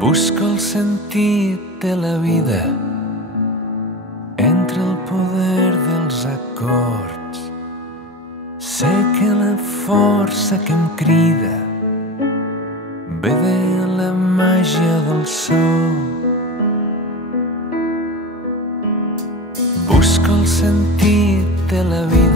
Busco el sentit de la vida entre el poder dels acords. Sé que la força que em crida ve de la màgia del so. Busco el sentit de la vida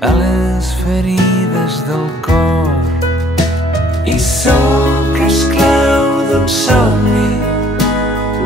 a les ferides del cor. I sóc esclau d'un somni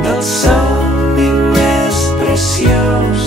del somni més preciós.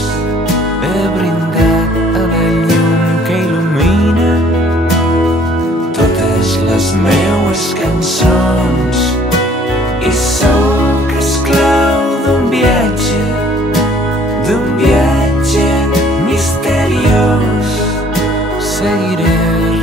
He brindat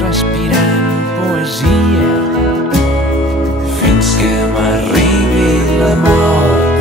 respirant poesia fins que m'arribi la mort.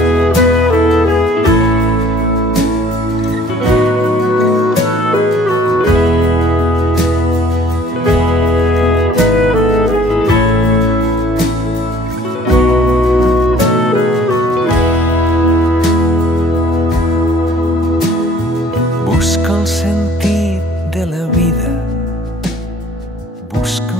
Busco el sentit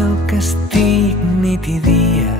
Sent el que estic nit i dia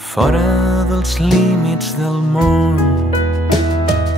Fora dels límits del món.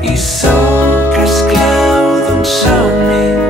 I sóc esclau d'un somni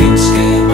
green skin.